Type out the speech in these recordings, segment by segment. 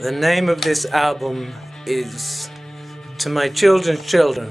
The name of this album is To My Children's Children,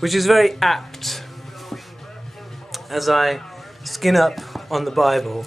which is very apt as I skin up on the Bible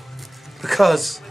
because,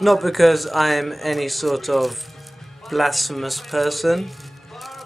not because I am any sort of blasphemous person,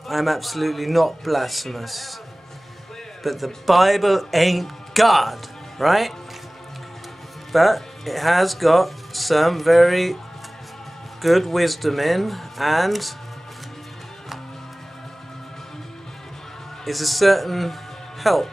I am absolutely not blasphemous, but the Bible ain't God, right? But it has got some very good wisdom in and is a certain help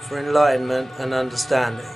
for enlightenment and understanding.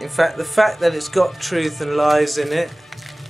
In fact, the fact that it's got truth and lies in it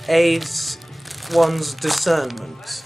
aids one's discernment.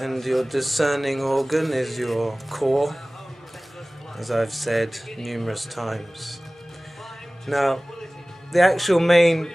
And your discerning organ is your core, as I've said numerous times. Now, the actual main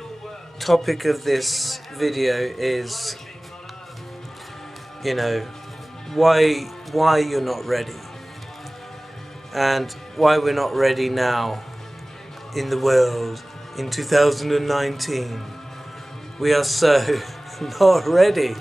topic of this video is you know why why you're not ready. And why we're not ready now in the world in 2019 we are so not ready.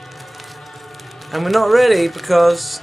And we're not ready because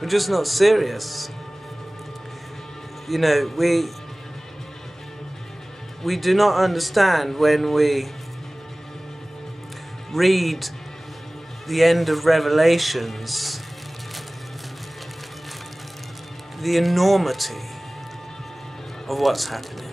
we're just not serious. You know we we do not understand when we read the end of Revelations the enormity of what's happening.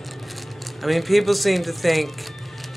I mean, people seem to think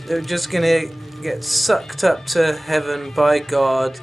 they're just going to get sucked up to heaven by God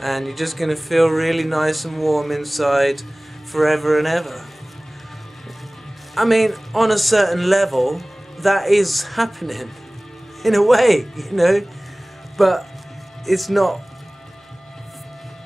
and you're just going to feel really nice and warm inside forever and ever. I mean, on a certain level, that is happening in a way, you know, but it's not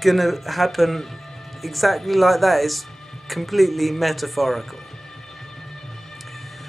gonna happen exactly like that. It's completely metaphorical.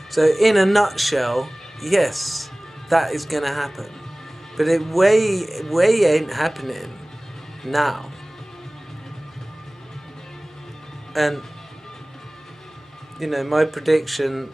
So, in a nutshell, yes, that is gonna happen, but it way way ain't happening now. And you know, my prediction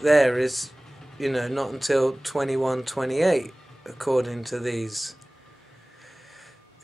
there is you know, not until 21, 28, according to these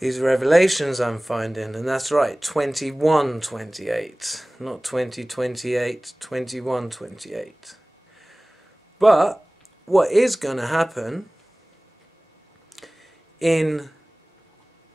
these revelations I'm finding, and that's right, 21, 28, not 20, 28, 21, 28. But what is going to happen in,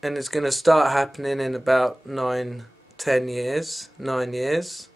and it's going to start happening in about nine, ten years, nine years,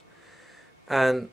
and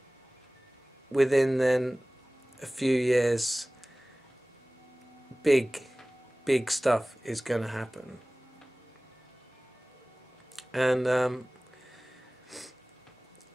within then a few years, big, big stuff is going to happen. And um,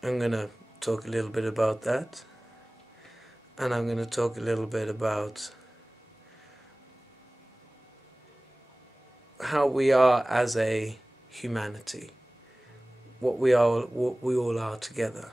I'm going to talk a little bit about that. And I'm going to talk a little bit about how we are as a humanity. What we are, what we all are together.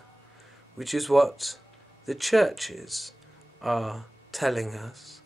Which is what the church is are telling us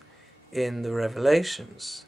in the revelations.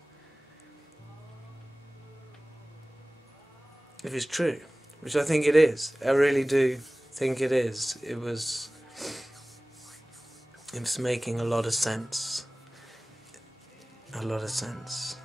If it's true, which I think it is, I really do think it is. It was, it was making a lot of sense. A lot of sense.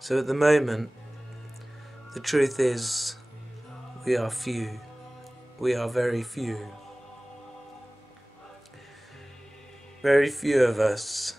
So at the moment, the truth is, we are few. We are very few. Very few of us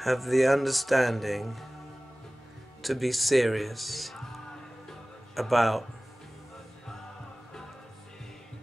have the understanding to be serious about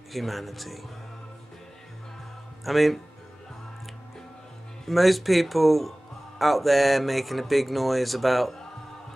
humanity. I mean, most people out there making a big noise about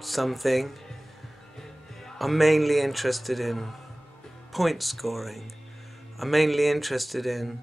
something are mainly interested in point scoring are mainly interested in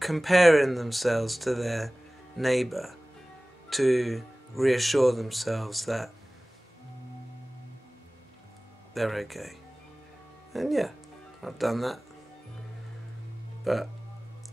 comparing themselves to their neighbour to reassure themselves that they're okay. And yeah, I've done that. But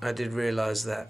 I did realise that,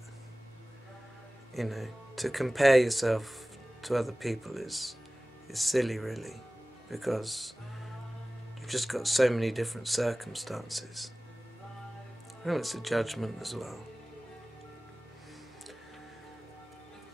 you know, to compare yourself to other people is is silly really because you've just got so many different circumstances. And it's a judgment as well.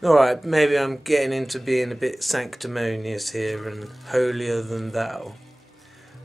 Alright, maybe I'm getting into being a bit sanctimonious here and holier than thou.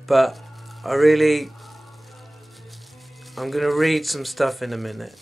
But I really. I'm going to read some stuff in a minute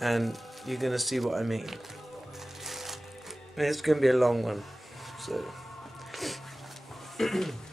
and you're going to see what I mean. It's going to be a long one. So.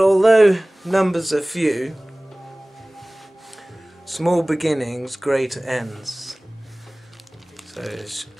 But although numbers are few, small beginnings, great ends. So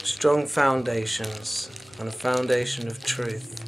strong foundations on a foundation of truth,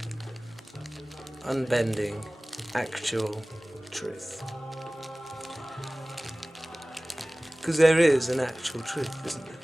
unbending, actual truth. Because there is an actual truth, isn't there?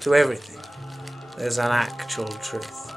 To everything, there's an actual truth.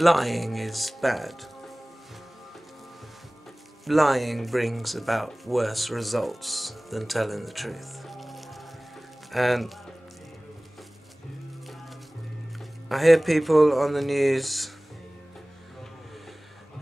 Lying is bad. Lying brings about worse results than telling the truth. And I hear people on the news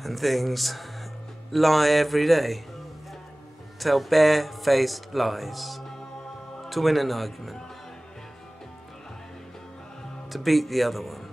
and things lie every day, tell bare-faced lies to win an argument, to beat the other one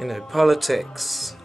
you know, politics.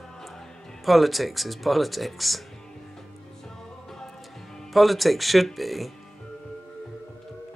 Politics is politics. Politics should be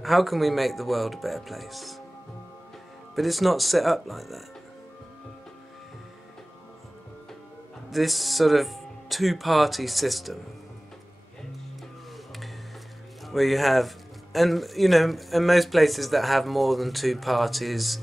how can we make the world a better place? But it's not set up like that. This sort of two party system where you have, and you know, in most places that have more than two parties,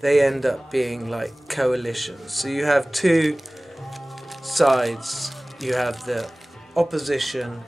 they end up being like coalitions. So you have two sides. You have the opposition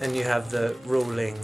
and you have the ruling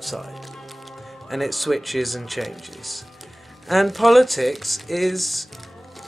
side. And it switches and changes. And politics is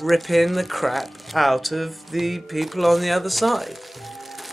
ripping the crap out of the people on the other side.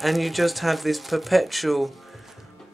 And you just have this perpetual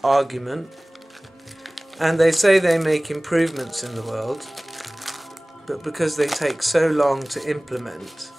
argument. And they say they make improvements in the world, but because they take so long to implement,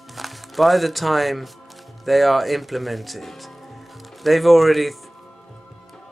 by the time they are implemented, they've already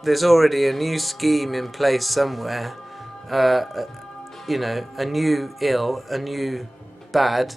there's already a new scheme in place somewhere, uh, you know, a new ill, a new bad,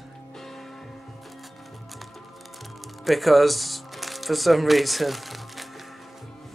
because for some reason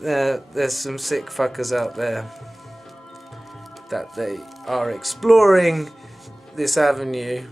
uh, there's some sick fuckers out there that they are exploring this avenue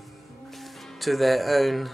to their own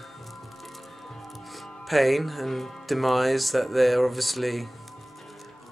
pain and demise that they're obviously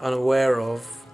unaware of,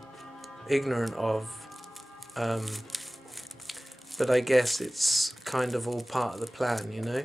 ignorant of. Um, but I guess it's kind of all part of the plan, you know?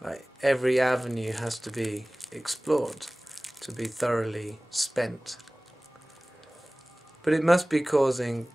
Like every avenue has to be explored to be thoroughly spent. But it must be causing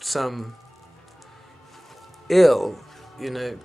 some ill, you know.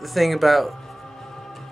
The thing about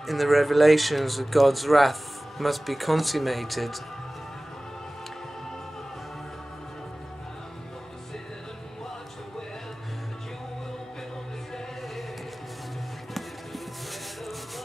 in the revelations of God's wrath must be consummated.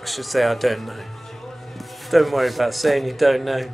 I should say I don't know. Don't worry about saying you don't know.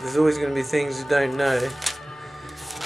There's always going to be things you don't know.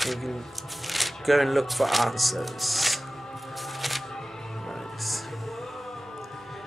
You can go and look for answers. Right.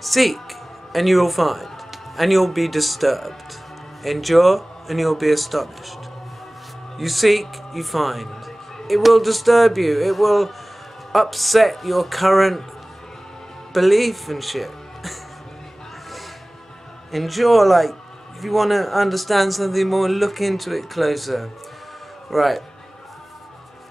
Seek, and you will find, and you'll be disturbed. Endure, and you'll be astonished. You seek, you find. It will disturb you. It will upset your current belief and shit. Endure like if you want to understand something more, look into it closer. Right.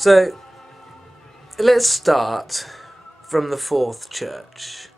So, let's start from the fourth church.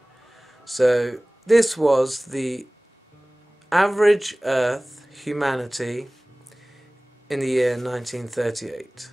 So, this was the average Earth humanity in the year 1938.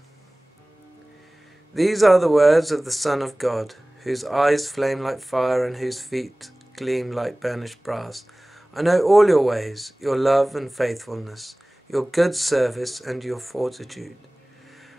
These are the words of the Son of God, whose eyes flame like fire and whose feet gleam like burnished brass. I know all your ways, your love and faithfulness, your good service and your fortitude.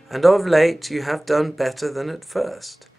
And of late you have done better than at first.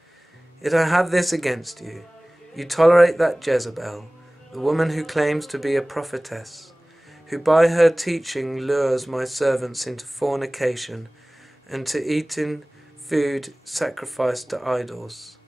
Yet I have this against you. You tolerate that Jezebel, the woman who claims to be a prophetess, who by her teaching lures my servants into fornication and to eating food sacrificed to idols.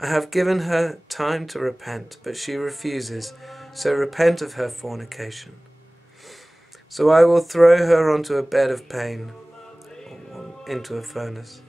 I have given her time to repent, but she refuses, so repent of her fornication. So I will throw her onto a bed of pain, into a furnace,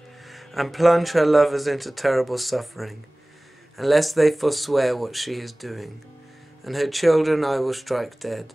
and plunge her lovers into terrible suffering, unless they forswear what she is doing. And her children I will strike dead.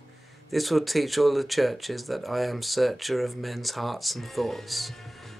This will teach all the churches that I am searcher of men's hearts and thoughts,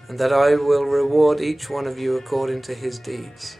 and that I will reward each one of you according to his deeds.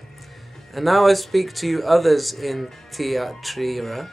And now I speak to you others in Thyatira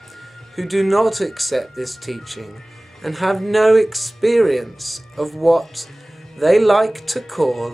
who do not accept this teaching and have no experience of what they like to call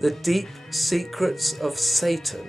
the deep secrets of Satan.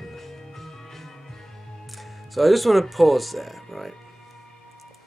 So I just want to pause there, right?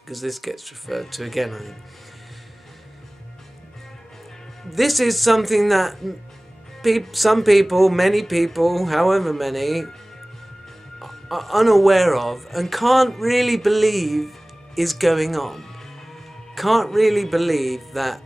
Because this gets referred to again, I think. This is something that some people, many people, however many, are unaware of and can't really believe is going on. Can't really believe that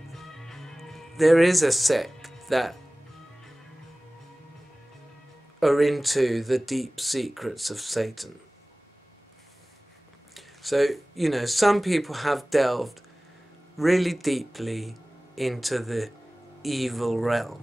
there is a sect that are into the deep secrets of Satan. So, you know, some people have delved really deeply into the evil realm.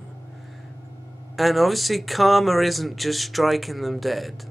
And obviously, karma isn't just striking them dead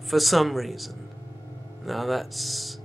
for some reason. Now that's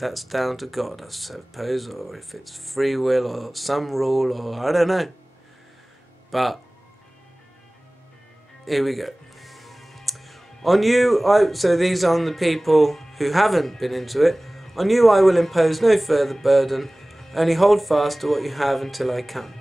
that's down to God, I suppose, or if it's free will or some rule or I don't know. But here we go. On you, I so these are on the people who haven't been into it. On you I will impose no further burden, only hold fast to what you have until I come.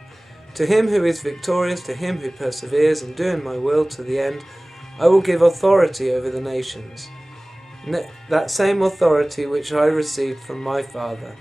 To him who is victorious, to him who perseveres in doing my will to the end, I will give authority over the nations, that same authority which I received from my Father.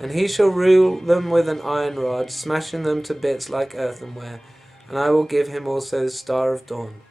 And he shall rule them with an iron rod, smashing them to bits like earthenware. And I will give him also the star of dawn.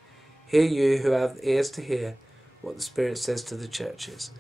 Hear you who have ears to hear what the Spirit says to the churches.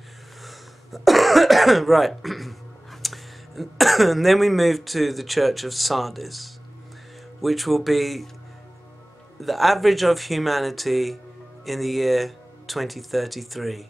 right. and then we move to the church of Sardis, which will be the average of humanity in the year 2033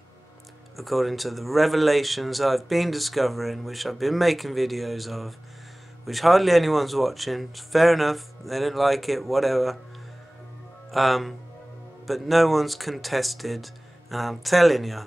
according to the revelations I've been discovering which I've been making videos of which hardly anyone's watching. Fair enough. They don't like it whatever. Um, but no one's contested. And I'm telling you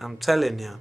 I'm telling you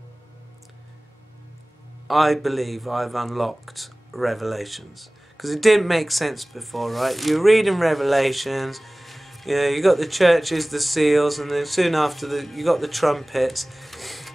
I believe I've unlocked revelations. Because it didn't make sense before right? You're reading revelations know, you got the churches, the seals, and then soon after the you got the trumpets,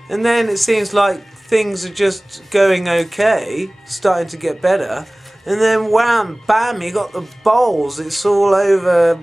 and then it seems like things are just going okay, starting to get better, and then wham, bam, you got the bowls. It's all over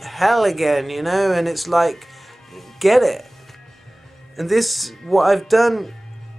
hell again, you know, and it's like, get it. And this, what I've done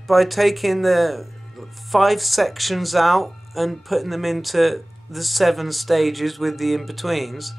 by taking the five sections out and putting them into the seven stages with the in betweens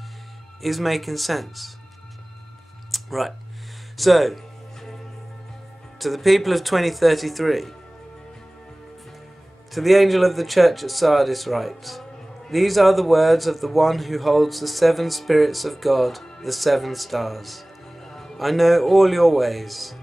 is making sense. Right. So, to the people of 2033, to the angel of the church at Sardis writes, These are the words of the one who holds the seven spirits of God, the seven stars. I know all your ways,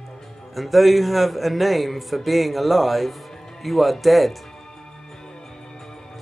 and though you have a name for being alive, you are dead.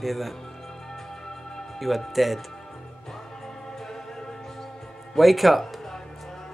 Hear that? You are dead. Wake up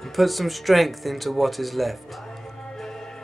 and put some strength into what is left,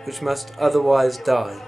which must otherwise die.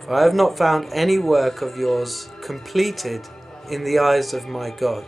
For I have not found any work of yours completed in the eyes of my God.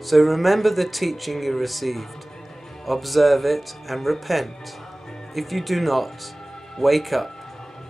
So remember the teaching you received, observe it, and repent. If you do not, wake up.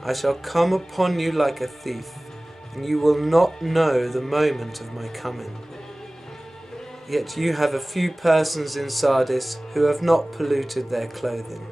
I shall come upon you like a thief, and you will not know the moment of my coming. Yet you have a few persons in Sardis who have not polluted their clothing.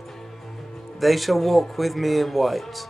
They shall walk with me in white,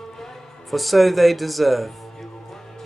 for so they deserve.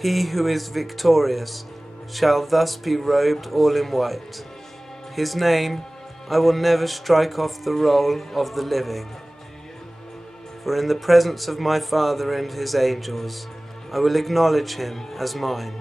He who is victorious shall thus be robed all in white. His name I will never strike off the roll of the living. For in the presence of my Father and his angels I will acknowledge him as mine.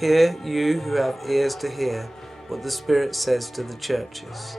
Hear, you who have ears to hear, what the Spirit says to the churches.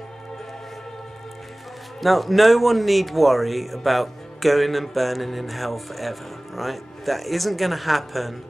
Now, no one need worry about going and burning in hell forever, right? That isn't going to happen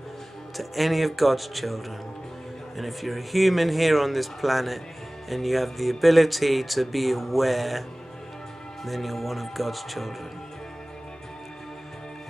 to any of God's children. And if you're a human here on this planet and you have the ability to be aware, then you're one of God's children.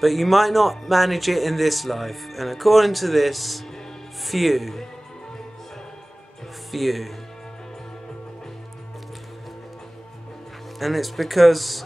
But you might not manage it in this life. And according to this, few, few. And it's because,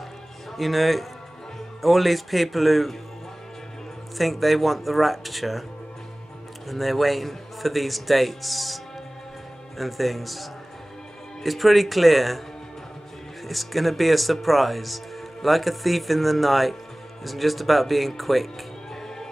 you know, all these people who think they want the rapture and they're waiting for these dates and things, it's pretty clear it's going to be a surprise. Like a thief in the night isn't just about being quick,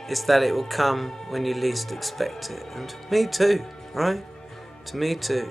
it's that it will come when you least expect it. And me too, right? To me too.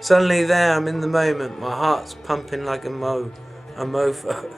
Suddenly there, I'm in the moment, my heart's pumping like a mo, a mofo.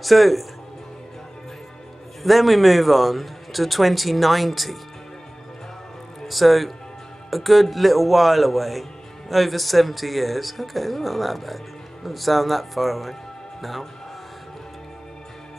So then we move on to 2090. So a good little while away, over 70 years. Okay, not that bad. Doesn't sound that far away now.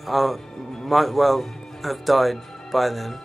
I might well have died by then,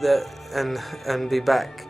the, and and be back.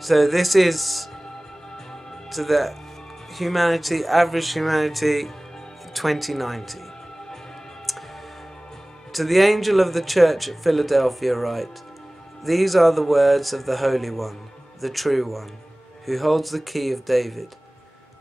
So this is to the humanity, average humanity, 2090. To the angel of the church at Philadelphia write, These are the words of the Holy One, the true One, who holds the key of David.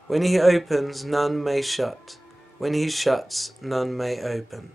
When he opens, none may shut. When he shuts, none may open.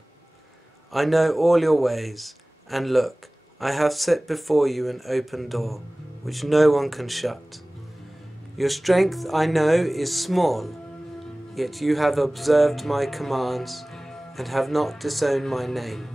I know all your ways, and look, I have set before you an open door, which no one can shut. Your strength, I know, is small Yet you have observed my commands and have not disowned my name.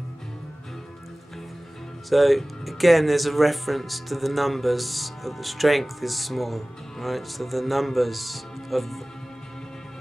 So again, there's a reference to the numbers of the strength is small, right? So the numbers of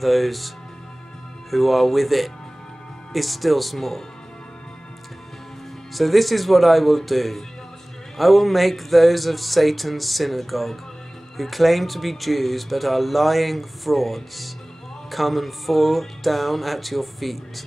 those who are with it is still small. So this is what I will do. I will make those of Satan's synagogue who claim to be Jews but are lying frauds come and fall down at your feet,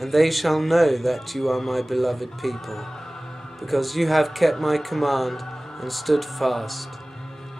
and they shall know that you are my beloved people, because you have kept my command and stood fast.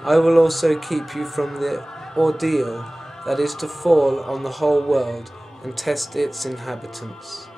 I will also keep you from the ordeal that is to fall on the whole world and test its inhabitants.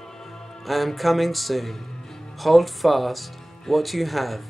I am coming soon. Hold fast what you have,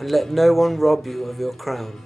and let no one rob you of your crown.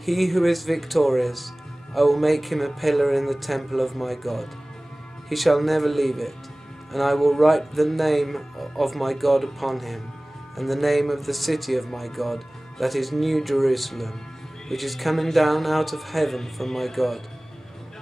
He who is victorious I will make him a pillar in the temple of my God. He shall never leave it, and I will write the name of my God upon him, and the name of the city of my God, that is New Jerusalem, which is coming down out of heaven from my God,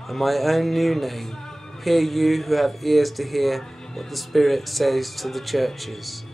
and my own new name. Hear you who have ears to hear what the Spirit says to the churches.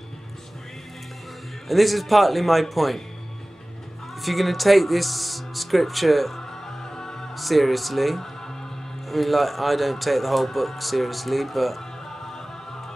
And this is partly my point. If you're going to take this scripture seriously. I mean, like, I don't take the whole book seriously, but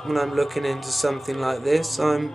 when I'm looking into something like this, I'm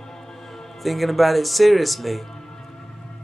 thinking about it seriously.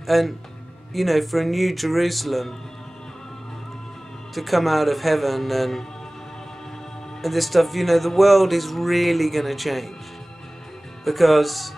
And, you know, for a new Jerusalem to come out of heaven and and this stuff, you know, the world is really going to change. Because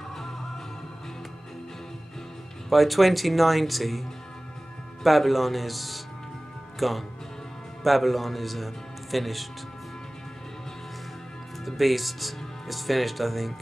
by 2090, Babylon is gone. Babylon is uh, finished. the beast is finished, I think.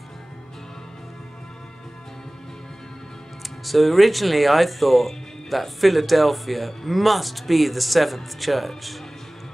So originally I thought that Philadelphia must be the seventh church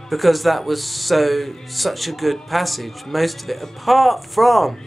because that was so such a good passage most of it apart from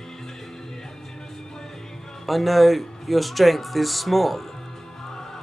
I know your strength is small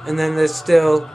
and then there's still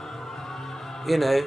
you know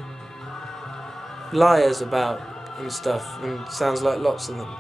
liars about and stuff and sounds like lots of them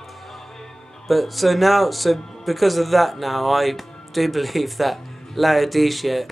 but so now so because of that now I do believe that Laodicea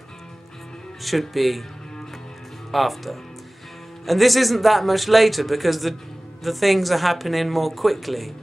should be after and this isn't that much later because the the things are happening more quickly.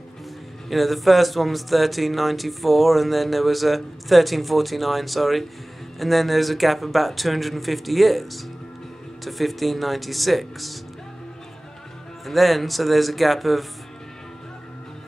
You know, the first one was 1394, and then there was a 1349, sorry, and then there's a gap about 250 years to 1596. And then, so there's a gap of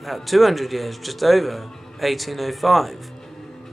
about 200 years, just over 1805.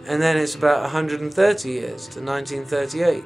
And then it's about 130 years to 1938.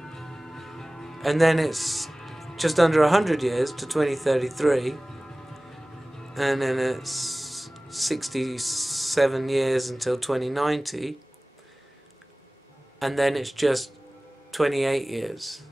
And then it's just under 100 years to 2033 and then it's 67 years until 2090 and then it's just 28 years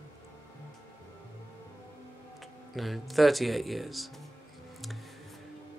no 38 years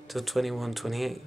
till 21 28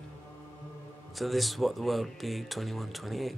so this is what the world be 21 28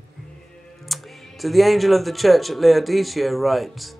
to the angel of the church at Laodicea write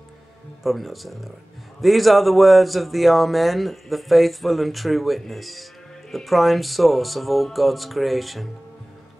probably not saying that right these are the words of the Amen, the faithful and true witness, the prime source of all God's creation.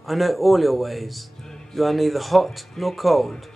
I know all your ways. You are neither hot nor cold.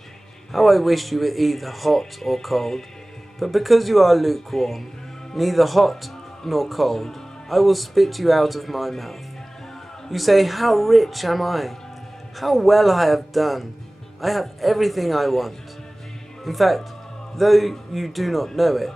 How I wish you were either hot or cold. But because you are lukewarm, neither hot nor cold, I will spit you out of my mouth. You say, How rich am I? How well I have done! I have everything I want. In fact, Though you do not know it,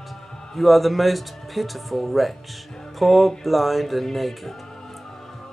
you are the most pitiful wretch, poor, blind, and naked.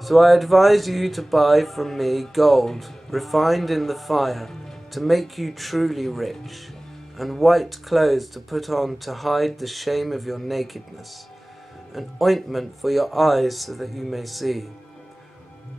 So I advise you to buy from me gold refined in the fire to make you truly rich, and white clothes to put on to hide the shame of your nakedness, an ointment for your eyes so that you may see.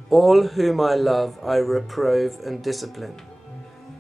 All whom I love I reprove and discipline.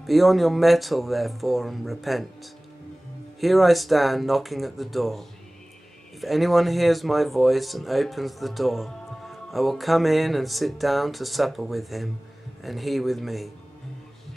Be on your mettle, therefore, and repent. Here I stand knocking at the door. If anyone hears my voice and opens the door, I will come in and sit down to supper with him, and he with me.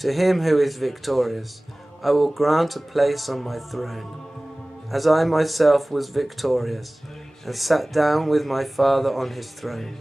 To him who is victorious, I will grant a place on my throne, as I myself was victorious, and sat down with my Father on his throne.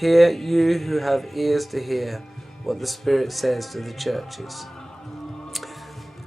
Hear you who have ears to hear what the Spirit says to the churches.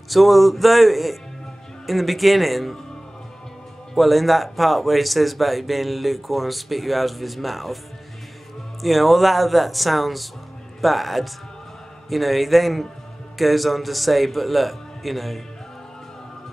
So although it, in the beginning, well, in that part where he says about you being lukewarm and spit you out of his mouth, you know, all that that sounds bad. You know, he then goes on to say, but look, you know,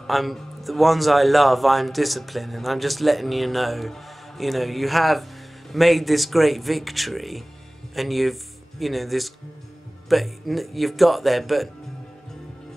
I'm the ones I love, I'm disciplining. I'm just letting you know, you know, you have made this great victory, and you've, you know, this, but you've got there, but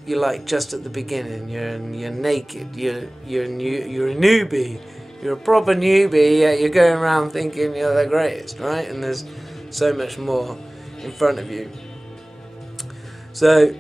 you're like just at the beginning. You're you're naked. You're you're new. You're a newbie. You're a proper newbie. Yeah, you're going around thinking you're the greatest, right? And there's so much more in front of you. So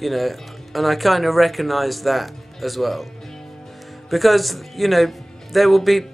you know, and I kind of recognise that as well, because you know there will be.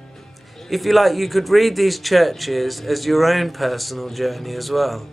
If you like, you could read these churches as your own personal journey as well.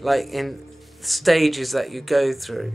Like in stages that you go through.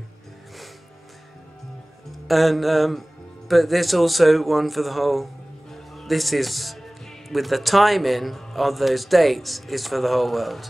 And um, but there's also one for the whole. This is with the timing of those dates is for the whole world.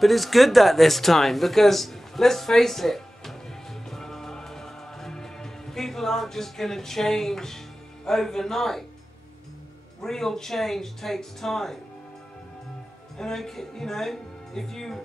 But it's good that this time because let's face it, people aren't just going to change overnight. Real change takes time. And okay, you know, if you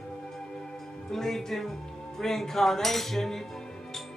believed in reincarnation, you'd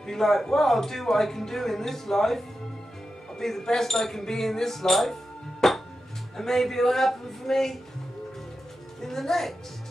be like, well, I'll do what I can do in this life. I'll be the best I can be in this life. And maybe it'll happen for me in the next.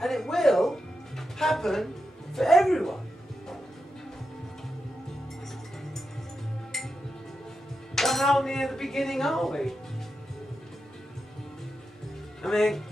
And it will happen for everyone. But how near the beginning are we? I mean,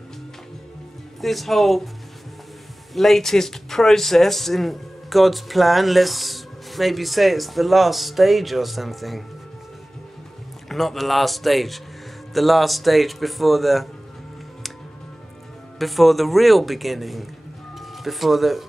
this whole latest process in God's plan, let's maybe say it's the last stage or something. Not the last stage, the last stage before the before the real beginning, before the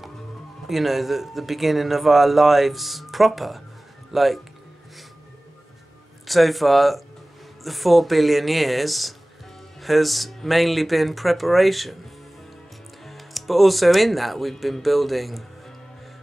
you know the the beginning of our lives proper, like so far, the four billion years has mainly been preparation. But also in that we've been building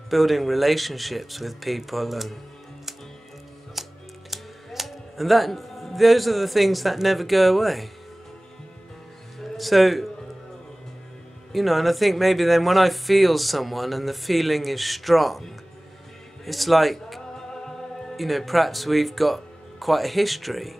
building relationships with people and and that those are the things that never go away. So you know, and I think maybe then when I feel someone and the feeling is strong, it's like you know, perhaps we've got quite a history.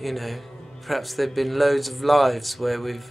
You know, perhaps there've been loads of lives where we've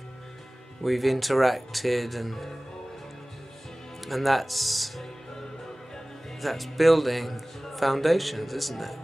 we've interacted and and that's that's building foundations, isn't it?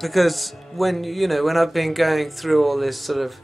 Because when you know when I've been going through all this sort of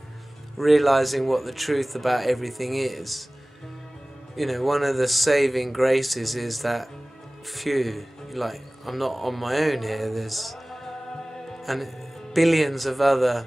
realizing what the truth about everything is, you know, one of the saving graces is that phew, like I'm not on my own here. There's and billions of other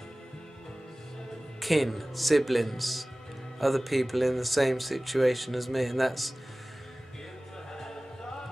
kin, siblings, other people in the same situation as me, and that's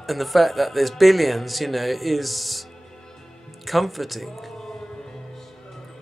and the fact that there's billions, you know, is comforting.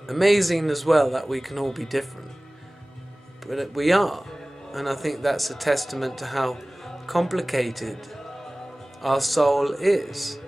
Amazing as well that we can all be different, but we are, and I think that's a testament to how complicated our soul is.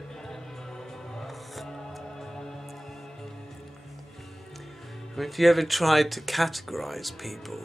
If you ever tried to categorize people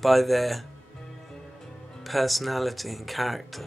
by their personality and character,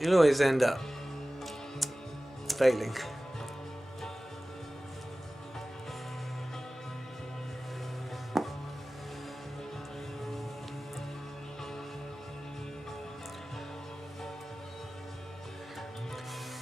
you'll always end up failing.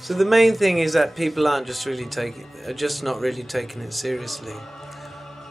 So the main thing is that people aren't just really taking, are just not really taking it seriously.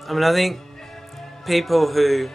I mean, I think people who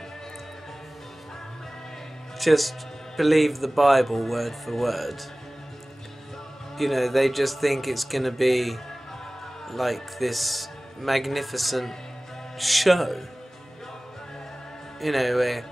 just believe the Bible word for word, you know, they just think it's going to be like this magnificent show. You know, where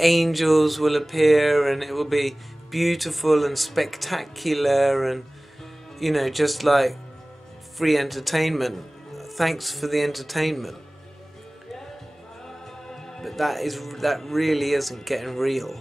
angels will appear and it will be beautiful and spectacular and you know, just like free entertainment. Thanks for the entertainment. But that is that really isn't getting real.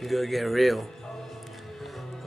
You gotta get real.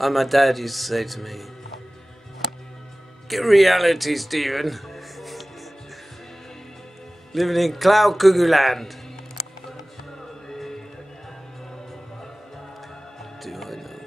Like my dad used to say to me, Get reality, Stephen. Living in Cloud Cuckoo Land. Do I know?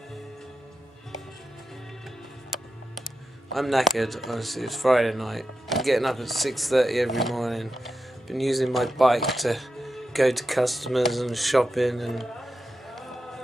I'm knackered, honestly, it's Friday night. I'm getting up at 6.30 every morning. Been using my bike to go to customers and shopping and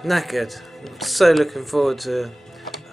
knackered. I'm so looking forward to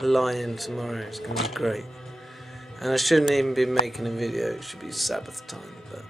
a lion tomorrow. It's going to be great. And I shouldn't even be making a video. It should be Sabbath time, but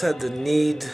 had the need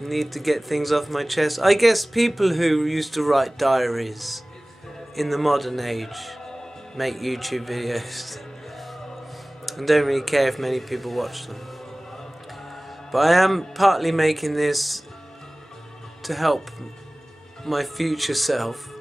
need to get things off my chest. I guess people who used to write diaries in the modern age make YouTube videos and don't really care if many people watch them. But I am partly making this to help my future self.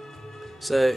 So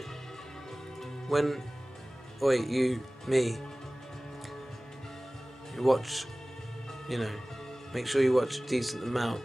when wait you me watch, you know, make sure you watch a decent amount.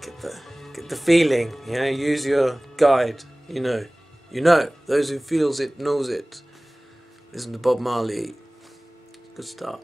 Get the get the feeling, you know, use your guide, you know. You know, those who feels it knows it. Listen to Bob Marley. Good start.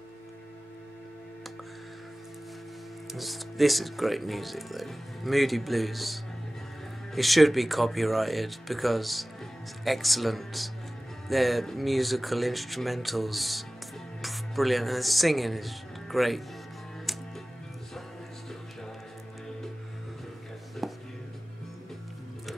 This, this is great music though. Moody Blues. It should be copyrighted because it's excellent. Their musical instrumentals brilliant and the singing is great.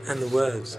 And the words,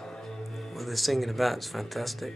what they're singing about is fantastic.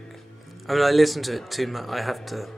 I mean, I listen to it too much. I have to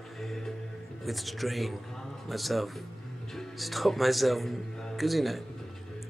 restrain myself, stop myself, because you know,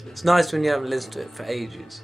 it's nice when you haven't listened to it for ages.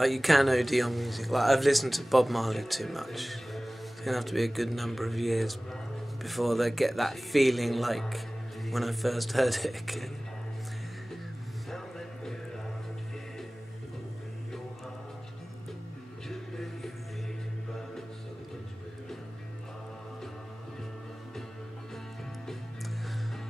Like you can OD on music. Like I've listened to Bob Marley too much. It's gonna have to be a good number of years before they get that feeling like when I first heard it again.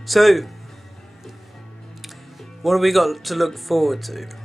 So, what have we got to look forward to?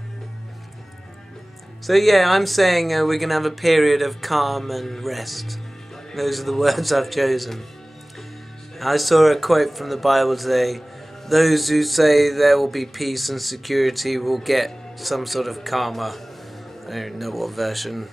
So yeah, I'm saying uh, we're going to have a period of calm and rest. Those are the words I've chosen. I saw a quote from the Bible today. Those who say there will be peace and security will get some sort of karma. I don't know what version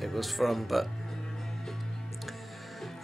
it was from, but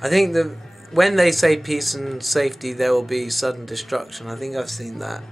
I think that when they say peace and safety, there will be sudden destruction. I think I've seen that,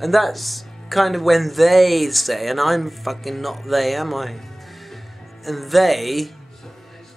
and that's kind of when they say, and I'm fucking not they, am I? And they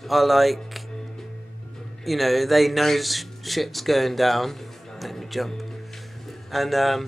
are like, you know, they know sh- shit's going down. Let me jump. And um,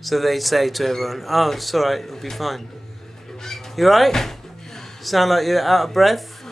so they say to everyone, oh, it's alright, it'll be fine. You alright? Sound like you're out of breath?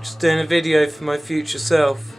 Just doing a video for my future self.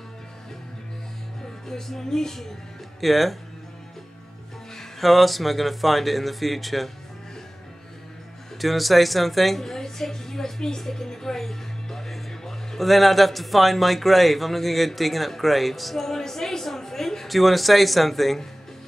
Yeah? How else am I going to find it in the future? Do you want to say something? Know, take a USB stick in the grave. Well, then I'd have to find my grave. I'm not going to go digging up graves. So I want to say something. Do you want to say something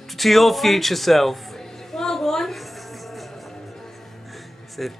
to your future self? Well, on. Said,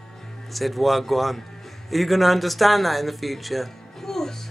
said Wagwan. Are you going to understand that in the future? Of course.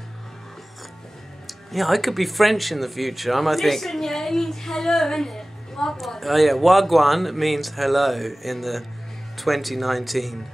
Yeah, I could be French in the future. I might think. Listen, yeah, it means hello, innit? Oh yeah, Wagwan means hello in the 2019.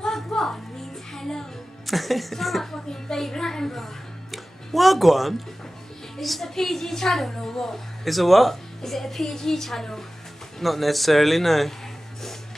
Wagwan means hello. Sound like fucking David Attenborough. Wagwan Is it a PG channel or what? is a what? Is it a PG channel? Not necessarily, no.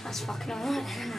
That's fucking alright, isn't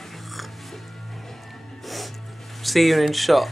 it? See you in shot.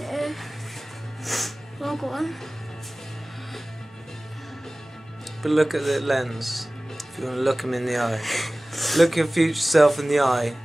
Yeah. Well, go on. But look at the lens. If you want to look him in the eye. Look your future self in the eye.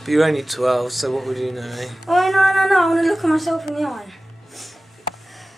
But you're only 12, so what would you know, eh? Oh, no, no, no. I want to look at myself in the eye.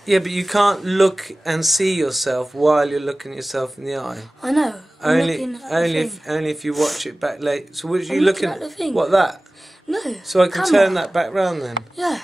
Yeah, but you can't look and see yourself while you're looking at yourself in the eye. I know. I'm Only, only if, only if you watch it back late. So, what are you looking looking at the thing. What that? No. So I can camera. turn that back round then. Yeah.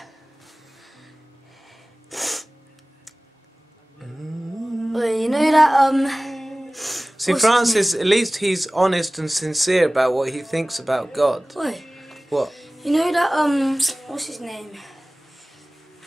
Well, you know that um. See, Francis, at least he's honest and sincere about what he thinks about God. Wait. What? You know that um. What's his name?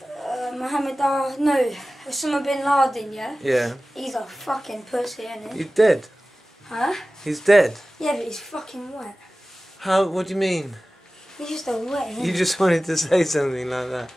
Uh, Mohammed. Uh, no, Osama bin Laden. Yeah. Yeah. He's a fucking pussy, isn't he? He's dead. Huh? He's dead. Yeah, but he's fucking wet. How? What do you mean? He's just a wetty. You just wanted to say something like that.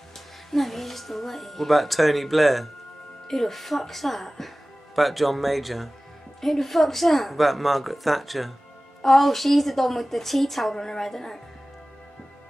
No, he's just a wetty. What about Tony Blair? Who the fuck's that? About John Major? Who the fuck's that? About Margaret Thatcher? Oh, she's the one with the tea towel on her head,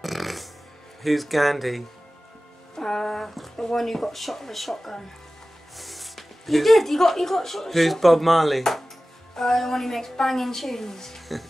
isn't it? Who's Gandhi? Uh, the one who got shot with a shotgun. You did. You got. You got shot. with a Who's shotgun. Bob Marley? Uh, the one who makes banging tunes.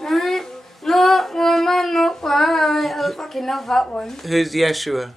Right. No, woman, no cry. I fucking love that one. Who's Yeshua?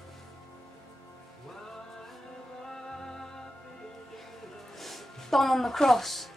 Cross.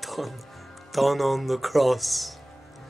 Don, Don on the cross.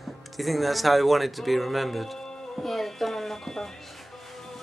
Do you think that's how he wanted to be remembered? Yeah, Don on the cross.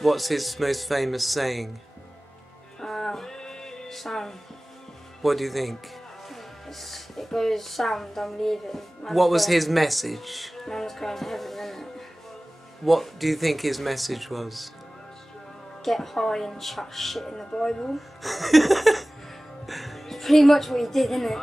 What's his most famous saying? Uh, sound. What do you think? It's, it goes sound. I'm leaving. Man's What was going- his message? Man's going to heaven, isn't it? What do you think his message was? Get high and chat shit in the Bible. Pretty much what he did, isn't it?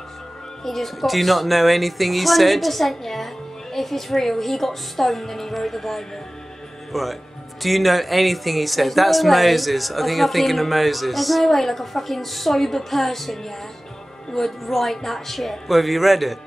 He just got. Do you not know anything he said? 100% yeah. If it's real, he got stoned and he wrote the Bible. Right. Do you know anything he said? There's That's way Moses. I think you're thinking of Moses. There's no way like a fucking sober person, yeah, would write that shit. Well, have you read it?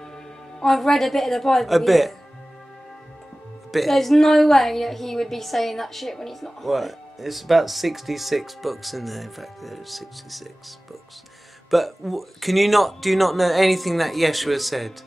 I've read a bit of the Bible. A bit? A bit. There's no way that he would be saying that shit when he's not. What? It's about 66 books in there. In fact, there's 66 books. But w- can you not? Do you not know anything that Yeshua said?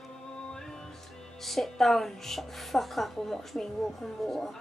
Sit down, shut the fuck up, and watch me walk on water.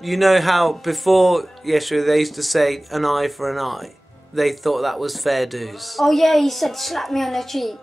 You know how before Yeshua they used to say an eye for an eye. They thought that was fair dues. Oh yeah, he said slap me on the cheek.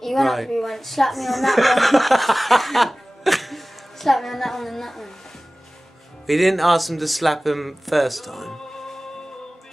He went up to me and went slap me on that one. slap me on that one and that one. He didn't ask them to slap him first time.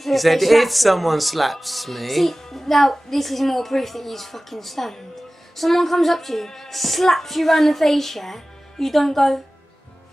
He said, if someone slaps me, See, now this is more proof that he's fucking stunned. Someone comes up to you, slaps you round the face, yeah? You don't go,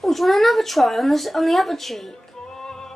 oh, do you want another try on the, on the other cheek?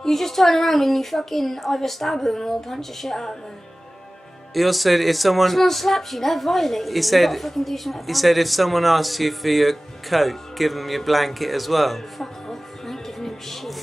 You just turn around and you fucking either stab them or punch the shit out of them. he also said if someone Someone slaps you, they're violating you. He said- you fucking do something he said if someone asks you for your coat, give them your blanket as well. Fuck off, I ain't giving him shit.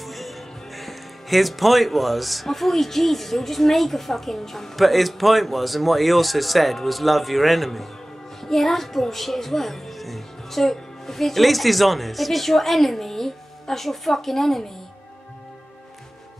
His point was, I thought he's Jesus, he'll just make a fucking jump. but his point was, and what he also said was, love your enemy. Yeah, that's bullshit as well. So, if it's At your- least he's honest. If it's your enemy, that's your fucking enemy.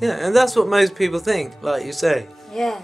Yeah, and that's what most people think, like you say. Yeah.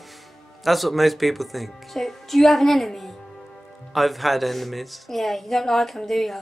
That's what most people think. So, do you have an enemy? I've had enemies. Yeah, you don't like them, do you?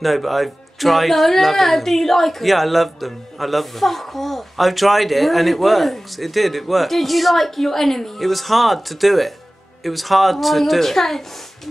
No, but I've tried No, no, no, no. Do you like them? Yeah, I love them. I love them. Fuck off. I've tried it and it works. It did, it works. Did you like your enemy? It was hard to do it. It was hard oh, to you're do it.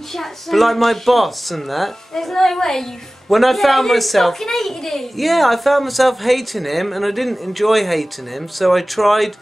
chat so But like my much shit. boss and that, There's no way you. when I found myself fucking hated him. Yeah, I found myself hating him, and I didn't enjoy hating him, so I tried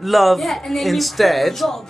love Yeah, and then instead. you quit your job.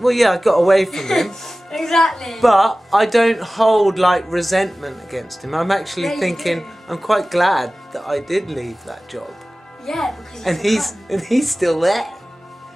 Well, yeah, I got away from him, Exactly. but I don't hold like resentment against him. I'm actually thinking. I'm quite glad that I did leave that job, yeah, because and he's and he's still there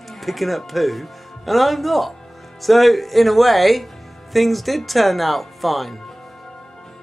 Yeah. picking up poo, and I'm not. So in a way, things did turn out fine.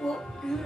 Mm,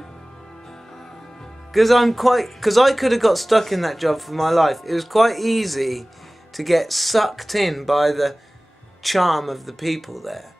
Because I'm quite, because I could have got stuck in that job for my life. It was quite easy to get sucked in by the charm of the people there.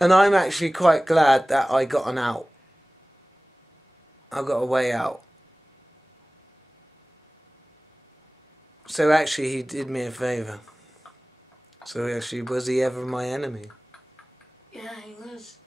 And I'm actually quite glad that I got an out. I got a way out. So actually, he did me a favour. So actually, was he ever my enemy? yeah, he was.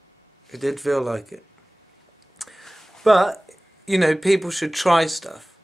It did feel like it. But, you know, people should try stuff.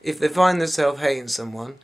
If they find themselves hating someone,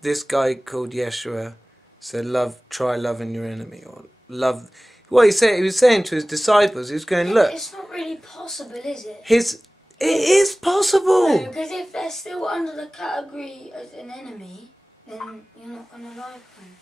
this guy called Yeshua said, "Love, try loving your enemy," or love. What he said, he was saying to his disciples, he was going, "Look, It's not really possible, is it? his, it is No, possible." because if they're still under the category as an enemy, then you're not gonna like them.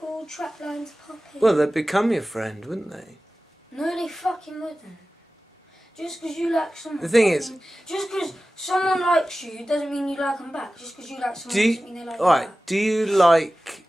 All trap lines popping. Well, they'd become your friend, wouldn't they? No, they fucking wouldn't. Just because you like someone. The thing is- just because someone likes you doesn't mean you like them back. Just because you like someone you, doesn't mean they like all you right? Do you like?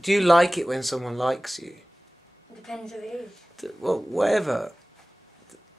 Do you like it when someone likes you? Depends who it is. Well, whatever.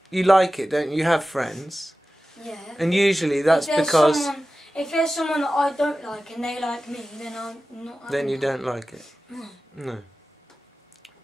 You like it, don't you? You have friends. Yeah. And usually that's if because someone, if there's someone that I don't like and they like me, then I'm not. then you not. don't like it. No. No.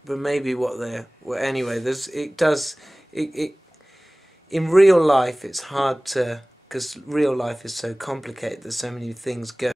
But maybe what they're well anyway, there's it does it, it in real life it's hard to because real life is so complicated. There's so many things going